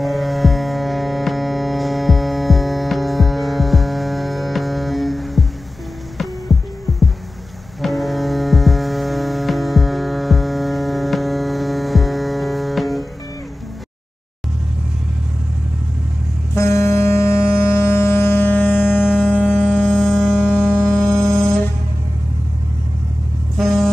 Amen.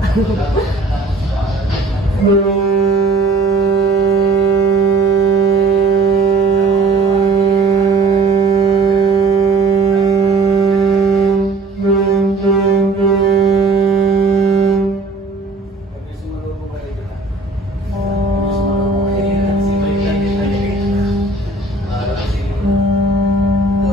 음.